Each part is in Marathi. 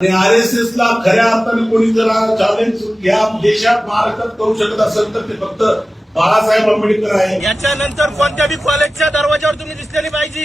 आणि आर एस एस ला खऱ्या अर्थाने कोणी जर चॅलेंज या देशात महाराष्ट्रात करू शकत असेल तर ते फक्त बाळासाहेब आंबेडकर आहे. याच्यानंतर कोणत्या बी कॉलेजच्या दरवाजावर तुम्ही दिसलेली पाहिजे?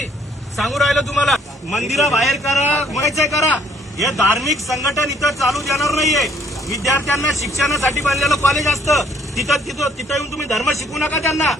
सांगू राहिलं तुम्हाला. मंदिरा बाहेर करा म्हणायचंय करा. हे धार्मिक संघटन इथं चालू देणार नाहीये. विद्यार्थ्यांना शिक्षणासाठी बनलेलं कॉलेज असतं. तिथं तिथं तिथं येऊन तुम्ही धर्म शिकू नका त्यांना.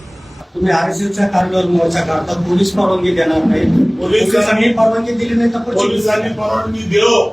तुम्ही आरएसएसच्या कार्डवर मोर्चा काढता पोलीस परवानगी देणार नाही. पोलिसांनी परवानगी दिली नाही तर पोलिसांनी परवानगी देऊ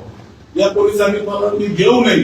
या पोलिसांनी परवानगी घेऊ नये.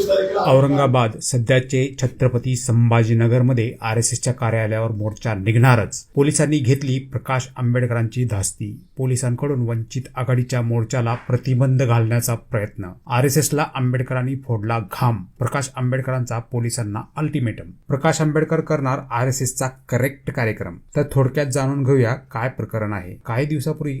औरंगाबाद सध्याचे छत्रपती संभाजीनगरमध्ये आर एस एसच्या कार्यालयावर मोर्चा निघणारच. पोलिसांनी घेतली प्रकाश आंबेडकरांची धास्ती. पोलिसांकडून वंचित आघाडीच्या मोर्चाला प्रतिबंध घालण्याचा प्रयत्न. आर एस एसला आंबेडकरांनी फोडला घाम. प्रकाश आंबेडकरांचा पोलिसांना अल्टिमेटम. प्रकाश आंबेडकर करणार आर एस एसचा करेक्ट कार्यक्रम. तर थोडक्यात जाणून घेऊया काय प्रकरण आहे. काही दिवसापूर्वी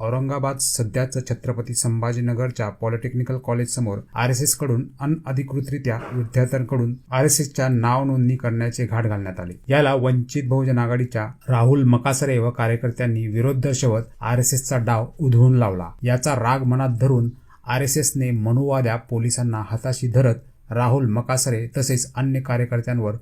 औरंगाबाद सध्याचं छत्रपती संभाजीनगरच्या पॉलिटेक्निकल कॉलेज समोर आर एस एसकडून अनअधिकृतरित्या विद्यार्थ्यांकडून आर एस एसच्या नाव नोंदणी करण्याचे घाट घालण्यात आले. याला वंचित बहुजन आघाडीच्या राहुल मकासरे व कार्यकर्त्यांनी विरोध दर्शवत आर एस एसचा डाव उधळून लावला. याचा राग मनात धरून आर एस एसने मनुवाद्या पोलिसांना हाताशी धरत राहुल मकासरे तसेच अन्य कार्यकर्त्यांवर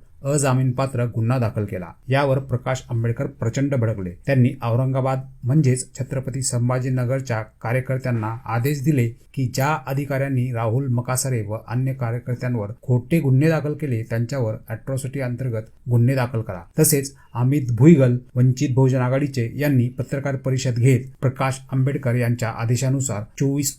अजामीनपात्र गुन्हा दाखल केला. यावर प्रकाश आंबेडकर प्रचंड भडकले. त्यांनी औरंगाबाद म्हणजेच छत्रपती संभाजीनगरच्या कार्यकर्त्यांना आदेश दिले की ज्या अधिकाऱ्यांनी राहुल मकासरे व अन्य कार्यकर्त्यांवर खोटे गुन्हे दाखल केले त्यांच्यावर अॅट्रॉसिटी अंतर्गत गुन्हे दाखल करा. तसेच अमित भुईगल वंचित बहुजन आघाडीचे यांनी पत्रकार परिषद घेत प्रकाश आंबेडकर यांच्या आदेशानुसार चोवीस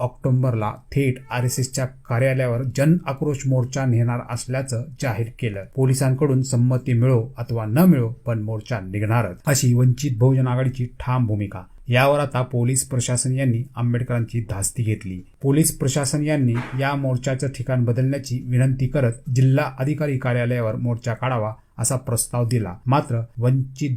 ऑक्टोबरला थेट आर एस एसच्या कार्यालयावर जन आक्रोश मोर्चा नेणार असल्याचं जाहीर केलं. पोलिसांकडून संमती मिळो अथवा न मिळो पण मोर्चा निघणारच. अशी वंचित बहुजन आघाडीची ठाम भूमिका. यावर आता पोलीस प्रशासन यांनी आंबेडकरांची धास्ती घेतली. पोलीस प्रशासन यांनी या मोर्चाचं ठिकाण बदलण्याची विनंती करत जिल्हा अधिकारी कार्यालयावर मोर्चा काढावा असा प्रस्ताव दिला. मात्र वंचित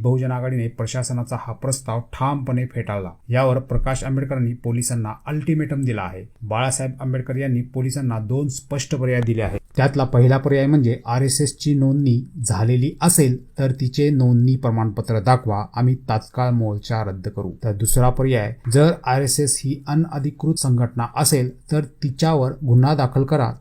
बहुजन आघाडीने प्रशासनाचा हा प्रस्ताव ठामपणे फेटाळला. यावर प्रकाश आंबेडकरांनी पोलिसांना अल्टिमेटम दिला आहे. बाळासाहेब आंबेडकर यांनी पोलिसांना दोन स्पष्ट पर्याय दिले आहेत. त्यातला पहिला पर्याय म्हणजे आर एस एस ची नोंदणी झालेली असेल तर तिचे नोंदणी प्रमाणपत्र दाखवा. आम्ही तात्काळ मोर्चा रद्द करू. तर दुसरा पर्याय जर आर एस एस ही अनअधिकृत संघटना असेल तर तिच्यावर गुन्हा दाखल करा.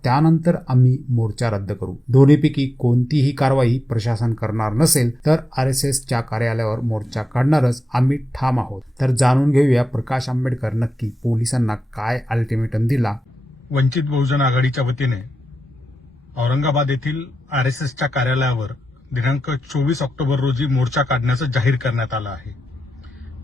त्यानंतर आम्ही मोर्चा रद्द करू. दोन्हीपैकी कोणतीही कारवाई प्रशासन करणार नसेल तर आर एस एसच्या कार्यालयावर मोर्चा काढणारच आम्ही ठाम आहोत. तर जाणून घेऊया प्रकाश आंबेडकर नक्की पोलिसांना काय अल्टिमेटम दिला. वंचित बहुजन आघाडीच्या वतीने औरंगाबाद येथील आर एस एसच्या कार्यालयावर दिनांक चोवीस ऑक्टोबर रोजी मोर्चा काढण्याचं जाहीर करण्यात आलं आहे.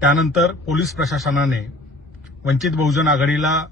त्यानंतर पोलीस प्रशासनाने वंचित बहुजन आघाडीला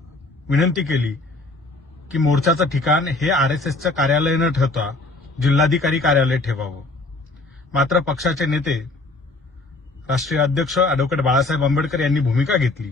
विनंती केली की मोर्चाचं ठिकाण हे आर एस एसचं कार्यालय न ठरता जिल्हाधिकारी कार्यालय ठेवावं. मात्र पक्षाचे नेते राष्ट्रीय अध्यक्ष अॅडव्होकेट बाळासाहेब आंबेडकर यांनी भूमिका घेतली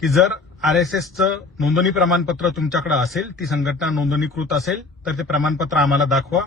की जर आर एस एसचं नोंदणी प्रमाणपत्र तुमच्याकडे असेल ती संघटना नोंदणीकृत असेल तर ते प्रमाणपत्र आम्हाला दाखवा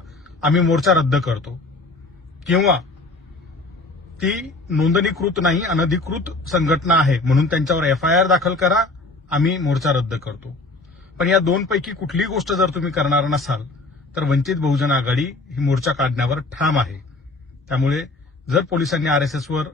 आम्ही मोर्चा रद्द करतो. किंवा ती नोंदणीकृत नाही अनधिकृत संघटना आहे म्हणून त्यांच्यावर एफ आय आर दाखल करा आम्ही मोर्चा रद्द करतो. पण या दोनपैकी कुठलीही गोष्ट जर तुम्ही करणार नसाल तर वंचित बहुजन आघाडी ही मोर्चा काढण्यावर ठाम आहे. त्यामुळे जर पोलिसांनी आरएसएसवर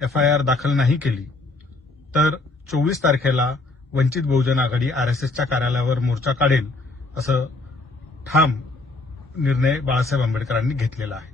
एफ आय आर दाखल नाही केली तर चोवीस तारखेला वंचित बहुजन आघाडी आरएसएसच्या कार्यालयावर मोर्चा काढेल असं ठाम निर्णय बाळासाहेब आंबेडकरांनी घेतलेला आहे.